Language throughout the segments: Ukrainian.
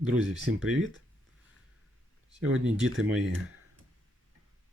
Друзі, всім привіт! Сьогодні діти мої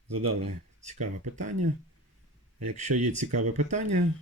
задали цікаве питання. А якщо є цікаве питання,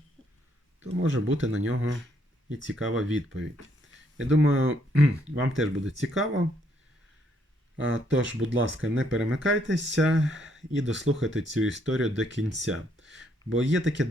то може бути на нього і цікава відповідь. Я думаю, вам теж буде цікаво. Тож, будь ласка, не перемикайтеся і дослухайте цю історію до кінця. Бо є таке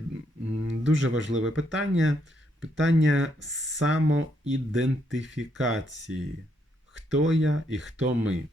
дуже важливе питання питання самоідентифікації. Хто я і хто ми?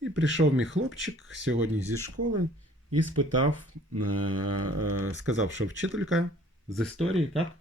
І прийшов мій хлопчик сьогодні зі школи і спитав, е, е, сказав, що вчителька з історії, так?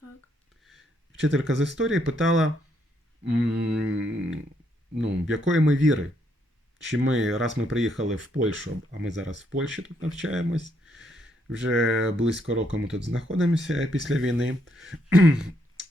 Так. Вчителька з історії питала, ну, якої ми віри? Чи ми, раз ми приїхали в Польщу, а ми зараз в Польщі тут навчаємось, вже близько року ми тут знаходимося після війни.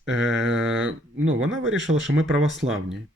Е, ну, вона вирішила, що ми православні.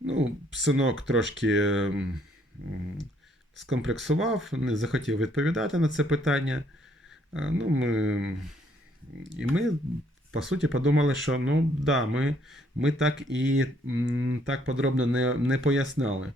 Ну, синок трошки м, скомплексував, не захотів відповідати на це питання. Е, Ну, ми, і ми, по суті, подумали, що ну, да, ми, ми так і так подробно не, не поясняли.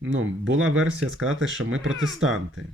Ну, була версія сказати, що ми протестанти.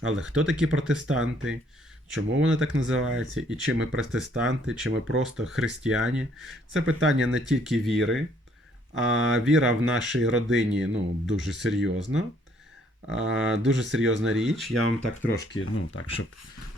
Але хто такі протестанти? Чому вони так називаються? І чи ми протестанти, чи ми просто християні? Це питання не тільки віри, а віра в нашій родині ну, дуже серйозно. А, Дуже серйозна річ. Я вам так трошки, ну так, щоб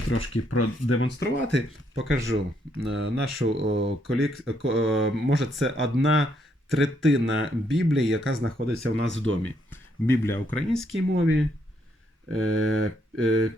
трошки продемонструвати, покажу е, нашу о, колік... ко- е, може, це одна третина Біблії, яка знаходиться у нас в домі. Біблія в українській мові, е, е,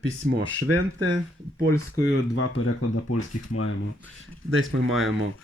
письмо Швенте польською, два переклади польських маємо. Десь ми маємо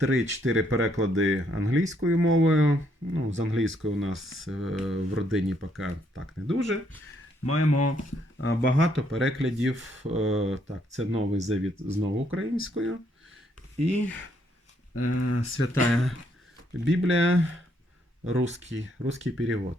3-4 переклади англійською мовою. Ну, з англійською у нас е, в родині поки так не дуже. Маємо е, багато перекладів. е, Так, це новий завіт знову українською. І е, свята Біблія, русський, русський перевод.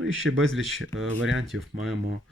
Ну і ще безліч е, варіантів маємо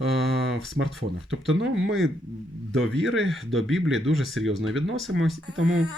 е, в смартфонах. Тобто, ну, ми до віри, до Біблії дуже серйозно відносимось, і тому,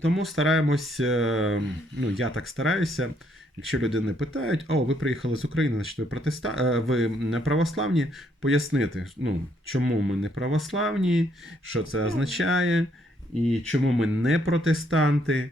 тому стараємось, е, ну, я так стараюся. Якщо людини питають, о, ви приїхали з України, значить ви протеста... ви не православні, пояснити, ну, чому ми не православні, що це означає, і чому ми не протестанти.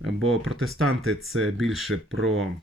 Бо протестанти це більше про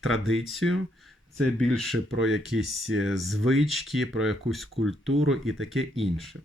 традицію, це більше про якісь е, звички, про якусь культуру і таке інше.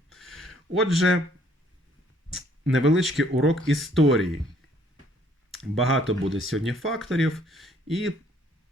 Отже, невеличкий урок історії. Багато буде сьогодні факторів, і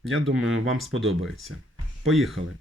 я думаю, вам сподобається. Поїхали.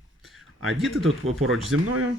А діти тут поруч зі мною.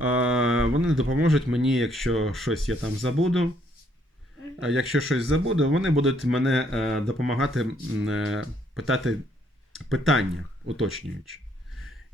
е, Вони допоможуть мені, якщо щось я там забуду. Якщо щось забуду, вони будуть мене е, допомагати е, питати питання, уточнюючи.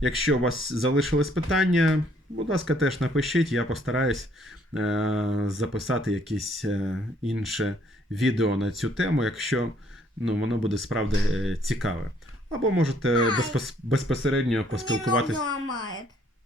Якщо у вас залишились питання, будь ласка, теж напишіть, я постараюсь е, записати якесь е, інше відео на цю тему, якщо ну, воно буде справді е, цікаве. Або можете безпос- безпосередньо поспілкуватися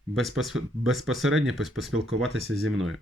безпос- безпосередньо поспілкуватися зі мною.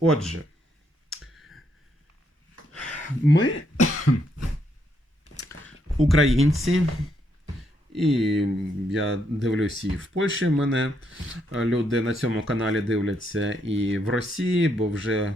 Отже, ми українці, і я дивлюсь і в Польщі мене е, люди на цьому каналі дивляться, і в Росії, бо вже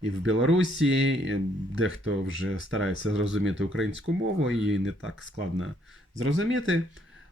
і в Білорусі, і дехто вже старається зрозуміти українську мову, її не так складно зрозуміти.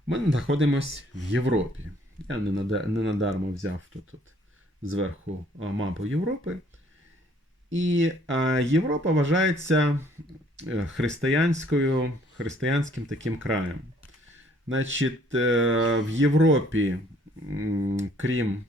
Ми знаходимося в Європі. Я не, не надармо взяв тут, тут зверху мапу Європи. І а, Європа вважається е, християнською, християнським таким краєм. Значить, е, в Європі, крім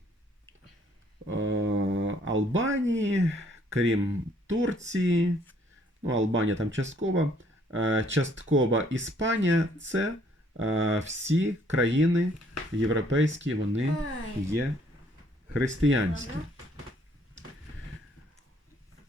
е, Албанії, крім Турції, ну, Албанія там частково, е, частково Іспанія це е, всі країни європейські, вони є християнські.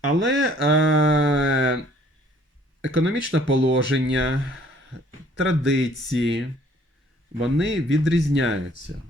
Але е, економічне положення, традиції, вони відрізняються.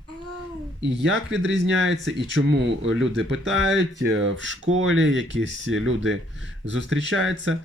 і як відрізняється, і чому люди питають е, в школі, якісь люди зустрічаються.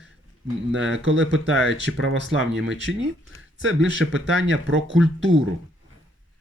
Е, Коли питають, чи православні ми чи ні, це більше питання про культуру.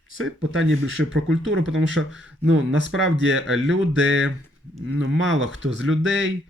Це питання більше про культуру, тому що ну, насправді люди, ну, мало хто з людей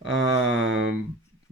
а,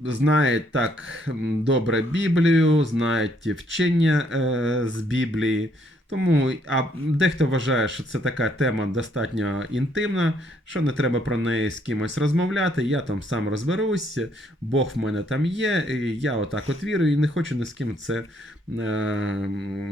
знає так добре Біблію, знають вчення е, з Біблії. Тому а дехто вважає, що це така тема достатньо інтимна, що не треба про неї з кимось розмовляти. Я там сам розберусь, Бог в мене там є, і я отак от вірю і не хочу ні з ким це е,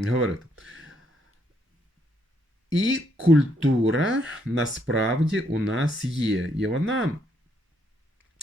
говорити. І культура насправді у нас є. І вона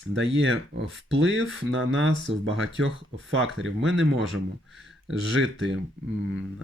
дає вплив на нас в багатьох факторів. Ми не можемо жити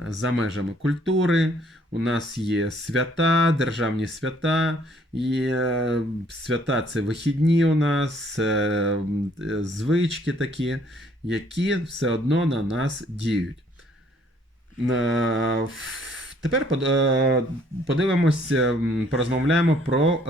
за межами культури. У нас є свята, державні свята, є свята це вихідні у нас, е, е, звички такі, які все одно на нас діють. Е, Тепер под- е, подивимось, е, порозмовляємо про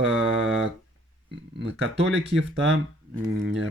католиків та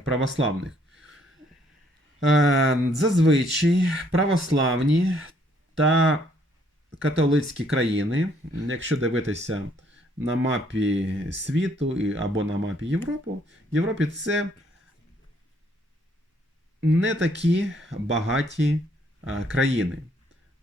православних. Е, Зазвичай православні та католицькі країни, якщо дивитися на мапі світу або на мапі Європи, Європі це не такі багаті е, країни.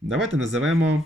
Давайте називемо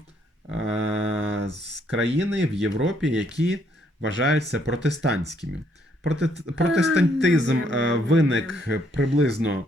е, країни в Європі, які вважаються протестантськими. Проте- Протестантизм е, виник приблизно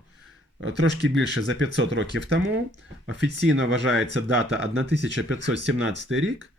е, трошки більше за 500 років тому. Офіційно вважається дата 1517 рік,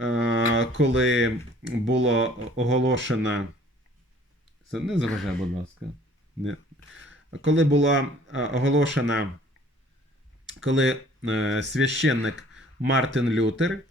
е, коли було оголошено. Це не заважай, будь ласка. Не. Коли була е, оголошена, коли е, священник Мартин Лютер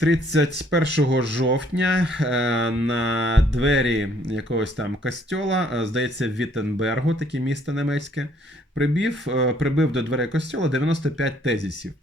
31 жовтня е, на двері якогось там костьола, е, здається, в Віттенбергу, таке місто немецьке, прибив, е, прибив до дверей костьола 95 тезісів.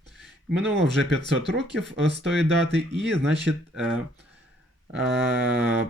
Минуло вже 500 років з тої дати, і, значить,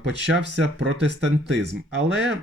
почався протестантизм. Але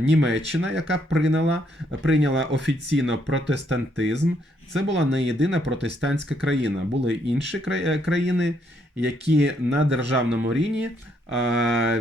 Німеччина, яка прийняла, прийняла офіційно протестантизм, це була не єдина протестантська країна. Були інші е, країни, які на державному рівні е,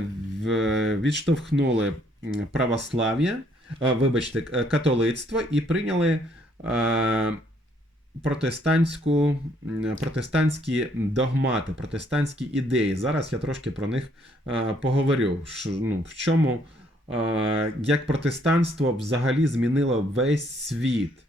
відштовхнули православ'я, е, вибачте, католицтво і прийняли. Протестантську, протестантські догмати, протестантські ідеї. Зараз я трошки про них поговорю. Ну, в чому, як протестанство взагалі змінило весь світ.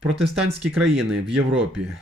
Протестантські країни в Європі.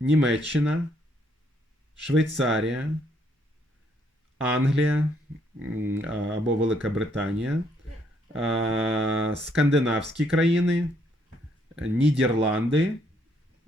Німеччина, Швейцарія, Англія або Велика Британія, скандинавські країни, Нідерланди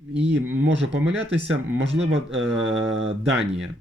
і можу помилятися, можливо, е, Данія.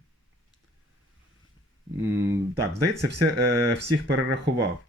Так, здається, все, е, всіх перерахував.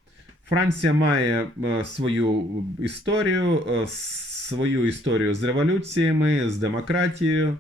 Франція має е, свою історію, е, свою історію з революціями, з демократією.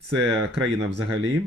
Це країна взагалі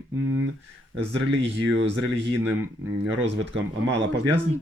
з релігією, з релігійним розвитком мало пов'язана.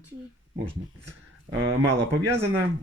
Можна. Е, Мало пов'язана.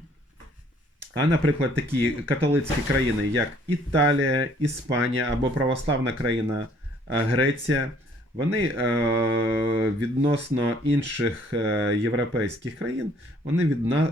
А, наприклад, такі католицькі країни, як Італія, Іспанія або православна країна Греція, вони е, відносно інших е, європейських країн, вони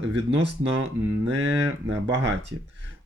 відносно не багаті.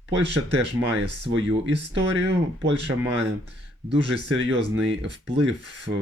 Польща теж має свою історію. Польща має дуже серйозний вплив е,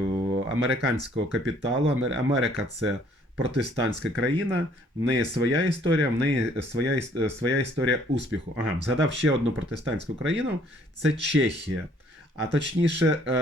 американського капіталу. Америка це протестантська країна, в неї своя історія, в неї своя, е, своя історія успіху. Ага, згадав ще одну протестантську країну це Чехія. А точніше, е,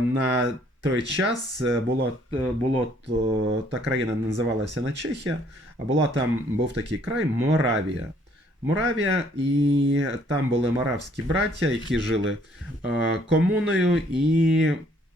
на той час е, було, е, було та країна називалася не Чехія, а була там був такий край Моравія. Моравія, і там були моравські браття, які жили е, комуною, і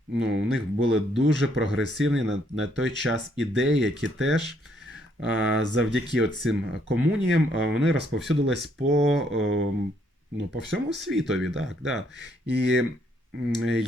ну, у них були дуже прогресивні на, на той час ідеї, які теж е, завдяки цим комуніям е, вони розповсюдились по, е, ну, по всьому світові, так, да. І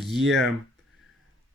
є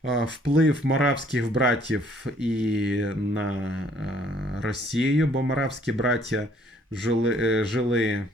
вплив моравських братів і на Росію, бо моравські браття жили, е, жили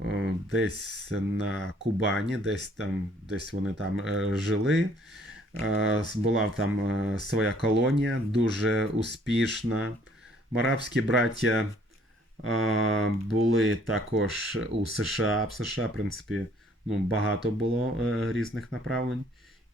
е, десь на Кубані, десь там, десь вони там е, жили. Е, Була там е, своя колонія, дуже успішна. Моравські браття е, були також у США. В США, в принципі, ну, багато було е, різних направлень.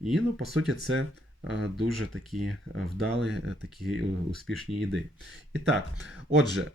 І, ну, по суті, це е, дуже такі е, вдалі, е, такі успішні ідеї. І так, отже,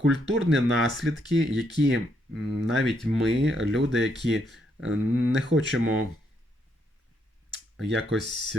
культурні наслідки, які навіть ми, люди, які не хочемо якось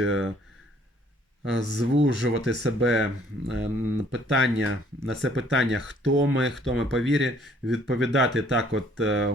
звужувати себе е, питання на це питання, хто ми, хто ми по вірі, відповідати так, от е,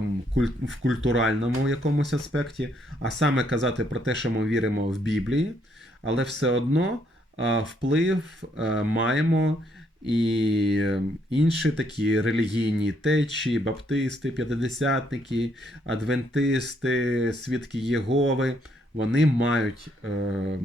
в культуральному якомусь аспекті, а саме казати про те, що ми віримо в Біблії, але все одно е, вплив е, маємо. І е, інші такі релігійні течії, баптисти, п'ятидесятники, адвентисти, свідки Єгови, вони мають е,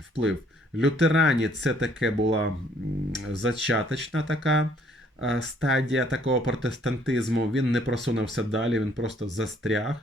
вплив. Лютерані це таке була зачаточна така е, стадія такого протестантизму. Він не просунувся далі, він просто застряг.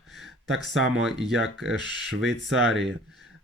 Так само, як е, Швейцарії,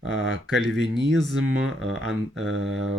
е, кальвінізм,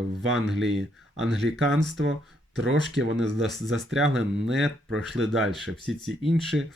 в Англії англіканство. Трошки вони застрягли, не пройшли далі. Всі ці інші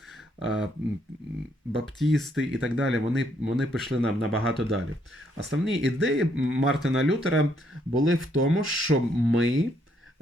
баптісти і так далі, вони, вони пішли нам набагато далі. Основні ідеї Мартина Лютера були в тому, що ми,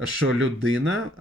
що людина,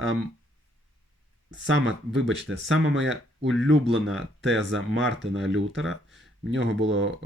саме, вибачте, саме моя улюблена теза Мартина Лютера. В нього було,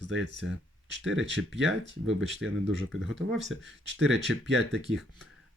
здається, 4 чи 5, вибачте, я не дуже підготувався. 4 чи 5 таких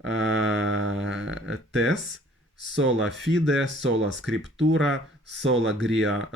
е, тез. Сола фіде, сола скриптура, сола грія,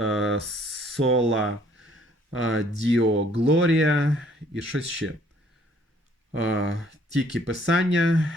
сола діо глорія і щось ще. Е, Тільки писання,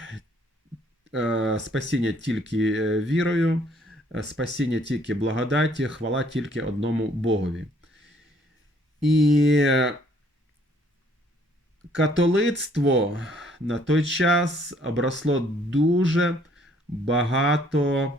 е, спасіння тільки е, вірою, спасіння тільки благодаті, хвала тільки одному Богові. І католицтво на той час обросло дуже багато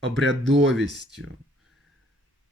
обрядовістю.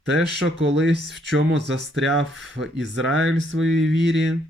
Те, що колись в чому застряв Ізраїль в своїй вірі,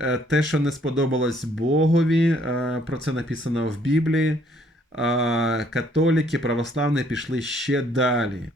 е, те, що не сподобалось Богові, е, про це написано в Біблії. е, Католіки, православні пішли ще далі.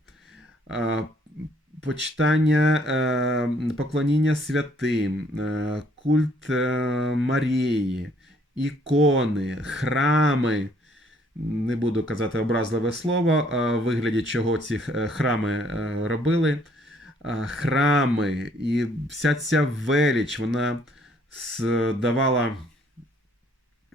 Почитання, поклоніння святим, культ Марії, ікони, храми. Не буду казати образливе слово, в вигляді чого ці е, храми е, робили. Е, Храми і вся ця велич, вона давала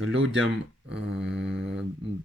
людям,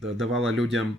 давала людям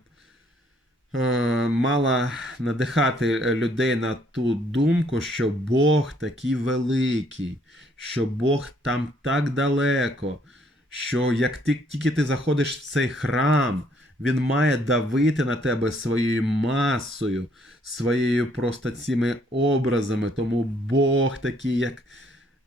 мала надихати людей на ту думку, що Бог такий великий, що Бог там так далеко, що як ти, тільки ти заходиш в цей храм, він має давити на тебе своєю масою, своєю просто цими образами. Тому Бог такий, як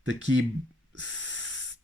такий.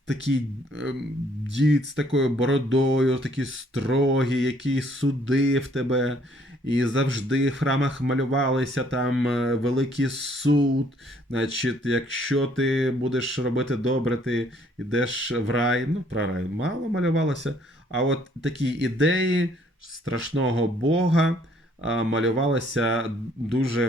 Такий ем, дід з такою бородою, такий строгий, який судив тебе, і завжди в храмах малювалися там е, великий суд. Значить, якщо ти будеш робити добре, ти йдеш в рай. Ну, про рай мало малювалося. А от такі ідеї страшного Бога малювалися дуже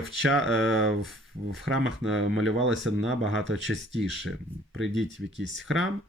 вча... е, в- храмах малювалися набагато частіше. Прийдіть в якийсь храм,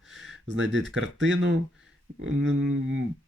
знайдіть картину,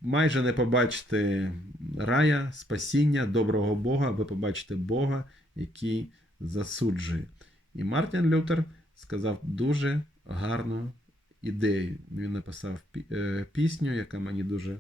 майже не побачите рая, спасіння, доброго Бога, ви побачите Бога, який засуджує. І Мартін Лютер сказав дуже гарну ідею. Він написав е, пісню, яка мені дуже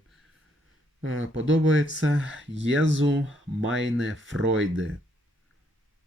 е, подобається. Єзу майне Фройде.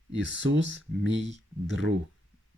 Ісус мій друг.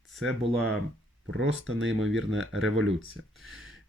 Це була просто неймовірна революція.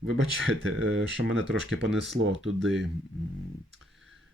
Вибачайте, е, що мене трошки понесло туди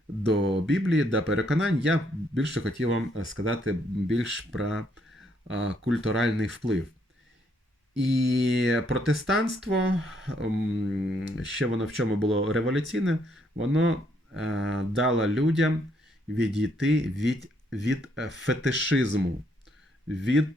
до Біблії, до переконань, я більше хотів вам сказати більш про культуральний вплив. І протестанство, ще воно в чому було революційне, воно е, дало людям відійти від, від е, фетишизму, від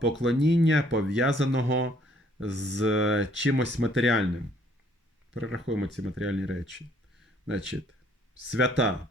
поклоніння пов'язаного з чимось матеріальним. Перерахуємо ці матеріальні речі. Значить, свята.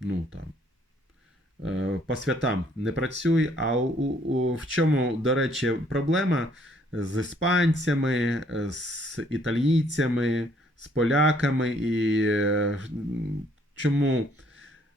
Ну там. Е, По святам не працюй. А у, у, в чому, до речі, проблема з іспанцями, е, з італійцями, з поляками і е, чому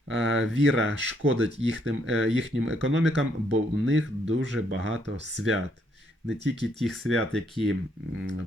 е, віра шкодить їхнім, е, їхнім економікам, бо в них дуже багато свят. Не тільки тих свят, які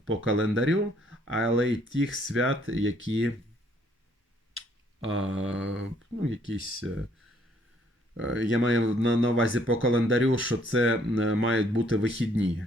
по календарю, але й тих свят, які ну, якісь. е, е, Я маю на, увазі по календарю, що це е, мають бути вихідні.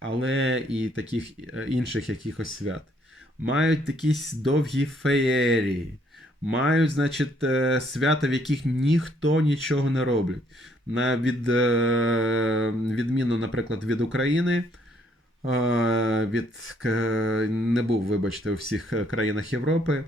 Але і таких інших якихось свят. Мають якісь довгі феєрії. Мають, значить, е, свята, в яких ніхто нічого не робить. На від, е, відміну, наприклад, від України. е, Від, не був, вибачте, у всіх країнах Європи.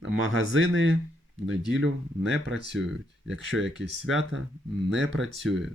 Магазини в неділю не працюють. Якщо якесь свято, не працює.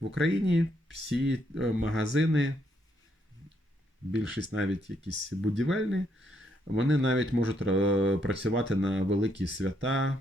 В Україні всі магазини, більшість навіть якісь будівельні, вони навіть можуть е, працювати на великі свята.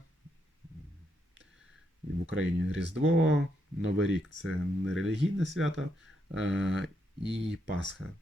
В Україні Різдво, Новий рік це не релігійне свято, е, і Пасха.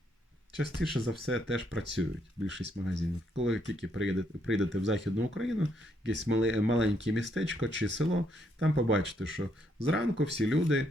Частіше за все теж працюють більшість магазинів. Коли тільки приїдете, прийдете в Західну Україну, якесь мале- маленьке містечко чи село, там побачите, що зранку всі люди е,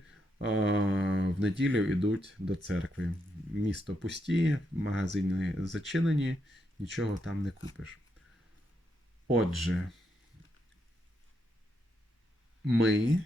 в неділю йдуть до церкви. Місто пусті, магазини зачинені, нічого там не купиш. Отже, ми,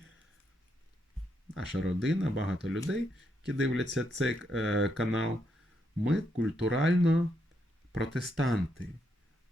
наша родина, багато людей, які дивляться цей е, канал, ми культурально протестанти.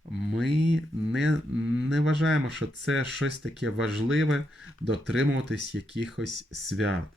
Ми не, не вважаємо, що це щось таке важливе дотримуватись якихось свят.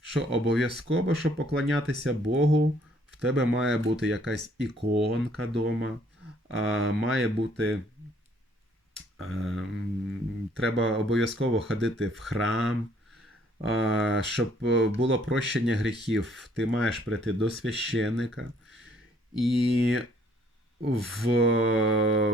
Що обов'язково, щоб поклонятися Богу, в тебе має бути якась іконка вдома, має бути. Треба обов'язково ходити в храм, щоб е, було прощення гріхів, ти маєш прийти до священника. І в,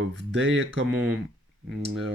в деякому е,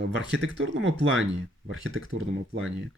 в архітектурному плані, в архітектурному плані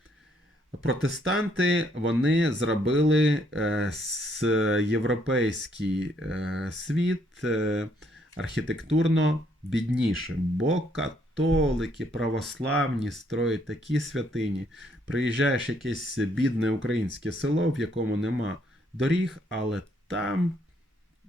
протестанти вони зробили е, с, європейський е, світ е, архітектурно біднішим, бо католики, православні строять такі святині. Приїжджаєш в якесь бідне українське село, в якому нема доріг, але там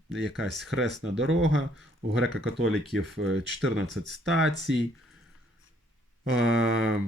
якась хресна дорога, у греко-католиків е, 14 стацій. Е,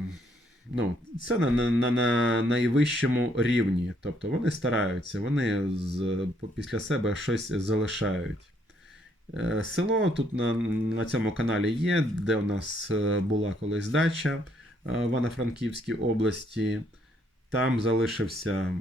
ну, це на, на, на найвищому рівні. Тобто вони стараються, вони з, після себе щось залишають. Е, Село тут на, на цьому каналі є, де у нас е, була колись дача е, в Івано-Франківській області. Там залишився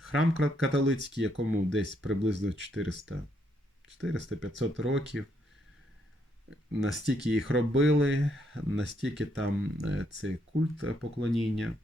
храм католицький, якому десь приблизно 400 400-500 років. Настільки їх робили, настільки там е, цей культ е, поклоніння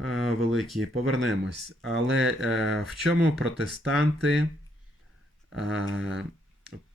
е, великий. Повернемось. Але е, в чому протестанти?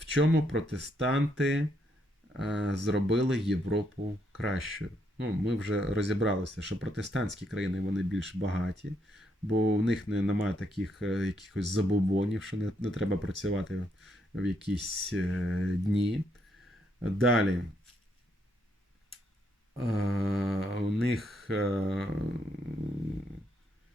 В чому протестанти е, зробили Європу кращою? Ну, ми вже розібралися, що протестантські країни вони більш багаті, бо в них не, немає таких е, якихось забобонів, що не, не треба працювати в якісь е, дні. Далі. Е, у них е,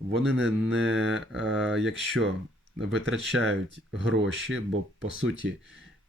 вони не, не е, якщо витрачають гроші, бо по суті,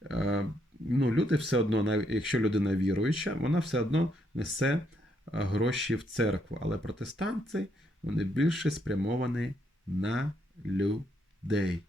е, ну, люди все одно, якщо людина віруюча, вона все одно несе е, гроші в церкву. Але протестанти вони більше спрямовані на людей.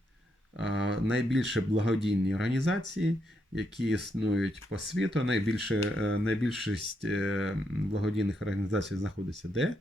Найбільше благодійні організації, які існують по світу. Найбільше, е, найбільшість е, благодійних організацій знаходиться де?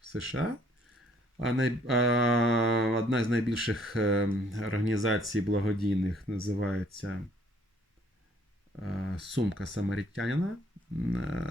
В США. Одна з найбільших е, організацій благодійних називається е, Сумка Самарітянина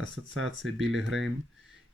Асоціації Білі Грейм.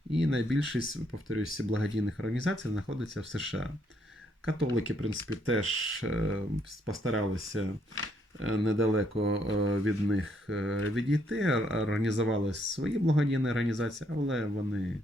І найбільшість, повторюсь, благодійних організацій знаходиться в США. Католики, в принципі, теж е, постаралися недалеко від них відійти, організували свої благодійні організації, але вони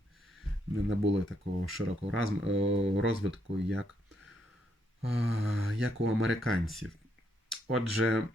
не набули такого широкого е, розвитку, як, е, як у американців. Отже,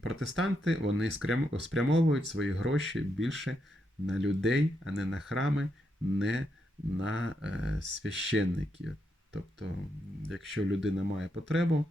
протестанти вони спрямовують свої гроші більше на людей, а не на храми, не на е, священників. Тобто, якщо людина має потребу,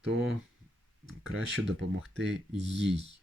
то краще допомогти їй.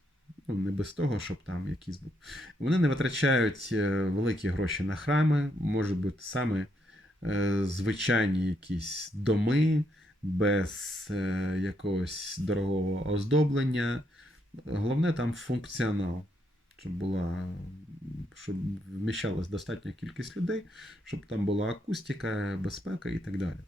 Ну, не без того, щоб там якісь був. Вони не витрачають е, великі гроші на храми, може бути саме е, звичайні якісь доми без е, якогось дорогого оздоблення. Головне там функціонал, щоб була, щоб вміщалась достатня кількість людей, щоб там була акустика, безпека і так далі.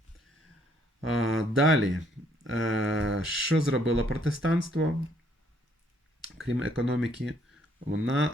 Далі, що зробило протестанство? Крім економіки, вона,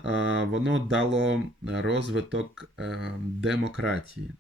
воно дало розвиток е, демократії.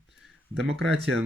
Демократія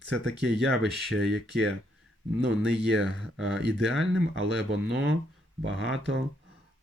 це таке явище, яке ну, не є е, ідеальним, але воно багато,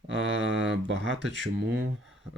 е, багато чому е,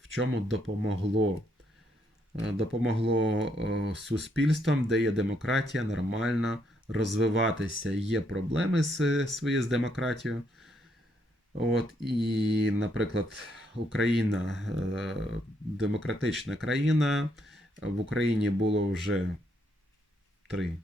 в чому допомогло. Е, Допомогло е, суспільствам, де є демократія, нормально розвиватися. Є проблеми з з демократією. От, і, наприклад, Україна е, демократична країна. В Україні було вже три,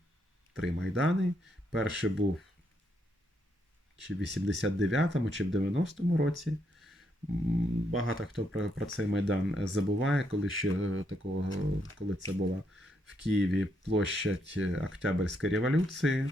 три майдани. Перший був чи в 89-му, чи в 90-му році. Багато хто про, про цей майдан забуває, коли ще такого, коли це була в Києві площадь Октябрьської революції.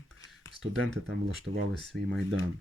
Студенти там влаштували свій майдан.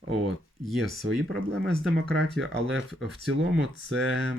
От, є свої проблеми з демократією, але в, в цілому це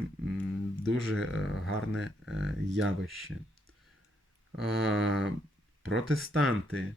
дуже е, гарне е, явище. Е, Протестанти,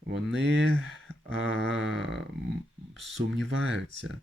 вони сумніваються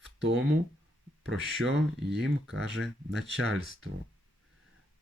в тому, про що їм каже начальство.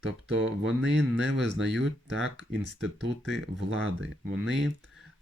Тобто вони не визнають так інститути влади. Вони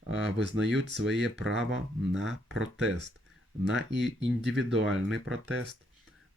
визнають своє право на протест, на індивідуальний протест,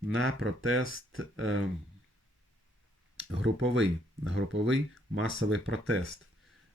на протест е, груповий, на груповий масовий протест.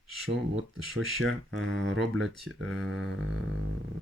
Що, от, що ще е, роблять, е,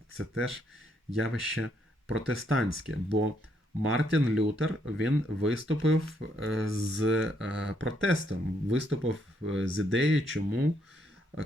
це теж явище протестантське, бо Мартін Лютер він виступив з протестом, виступив з ідеєю, чому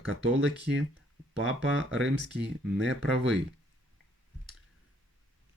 католики, папа римський не правий.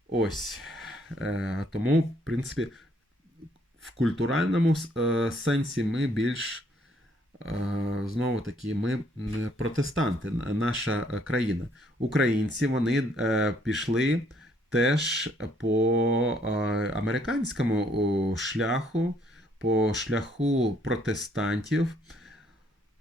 Ось. Е, Тому, в принципі, в культуральному е, сенсі ми більш е, знову таки, ми протестанти, наша країна. Українці вони пішли теж по американському шляху, по шляху протестантів.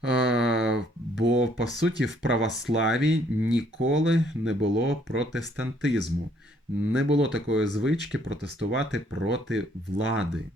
Е, Бо, по суті, в православі ніколи не було протестантизму. Не було такої звички протестувати проти влади.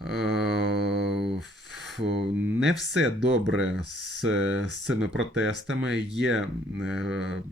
Е, Не все добре з, з цими протестами. Є, е,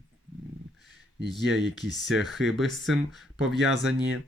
є якісь хиби з цим пов'язані.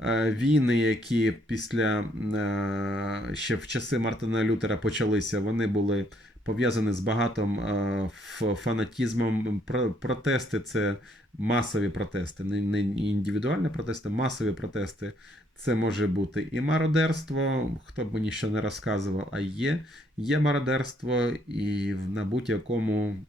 Е, Війни, які після е, ще в часи Мартина Лютера почалися, вони були пов'язані з багатим е, фанатізмом. Протести це масові протести, не, індивідуальні протести, масові протести. Це може бути і мародерство, хто б мені ще не розказував, а є, є мародерство, і на будь-якому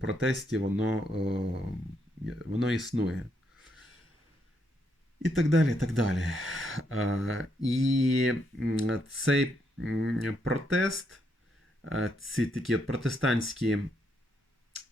протесті воно, воно існує. І так далі, так далі. Е, І цей протест, е, ці такі от протестантські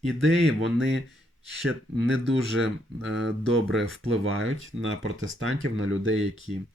ідеї вони ще не дуже е, добре впливають на протестантів, на людей, які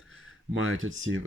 мають оці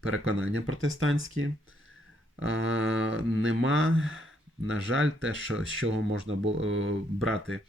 переконання протестантські. Нема, на жаль, те, що, з чого можна було брати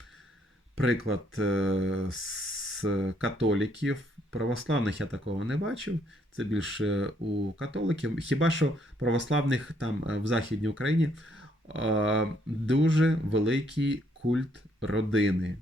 приклад е, католіків. Православних я такого не бачив. Це більше у католиків. Хіба що православних там е, в Західній Україні е, дуже великий культ родини.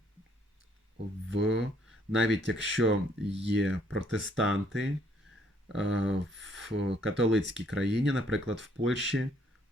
В, навіть якщо є протестанти е, в католицькій країні, наприклад, в Польщі,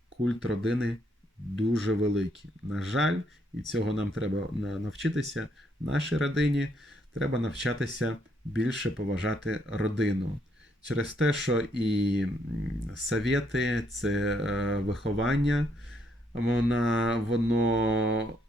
культ родини дуже великий. На жаль, і цього нам треба навчитися. Нашій родині треба навчатися більше поважати родину. Через те, що і совєти, це е, виховання, вона, воно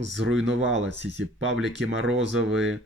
зруйнувало ці, ці Павліки Морозови,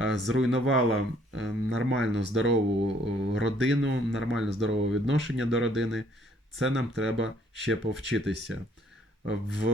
е, зруйнувало е, нормальну здорову родину, нормально здорове відношення до родини. Це нам треба ще повчитися. В,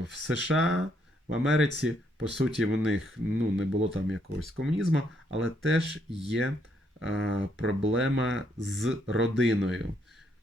в США, в Америці, по суті, в них ну, не було там якогось комунізму, але теж є е, проблема з родиною.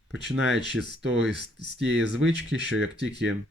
Починаючи з, того, з тієї звички, що як тільки е,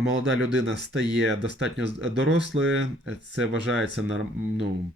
молода людина стає достатньо дорослою, це вважається ну,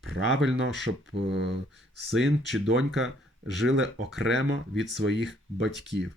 правильно, щоб е, син чи донька жили окремо від своїх батьків.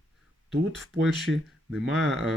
Тут, в Польщі, немає, е,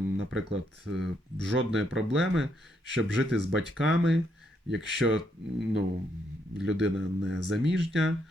наприклад, е, жодної проблеми, щоб жити з батьками, якщо ну, людина не заміжня,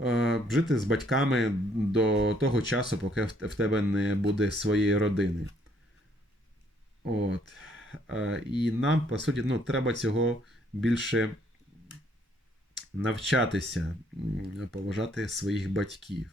е, жити з батьками до того часу, поки в тебе не буде своєї родини. От. І нам, по суті, ну, треба цього більше навчатися поважати своїх батьків.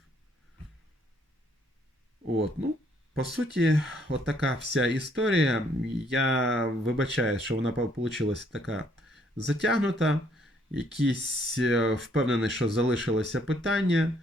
От, ну, по суті, от така вся історія. Я вибачаю, що вона вийшла така затягнута. Якісь е, впевнений, що залишилося питання.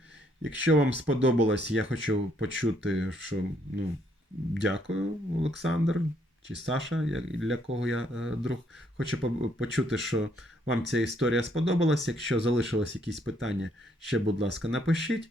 Якщо вам сподобалось, я хочу почути, що ну, дякую, Олександр чи Саша, для кого я е, друг. Хочу почути, що вам ця історія сподобалась. Якщо залишилось якісь питання, ще, будь ласка, напишіть.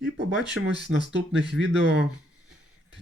І побачимось в наступних відео.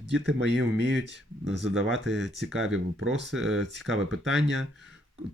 Діти мої вміють задавати цікаві вопроси, е, цікаві питання.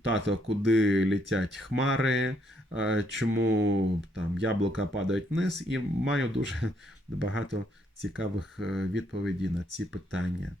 Тато, куди летять хмари, е, чому там яблука падають вниз, і маю дуже багато цікавих е, відповідей на ці питання.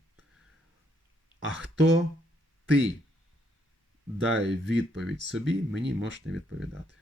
А хто ти? Дай відповідь собі, мені можеш не відповідати.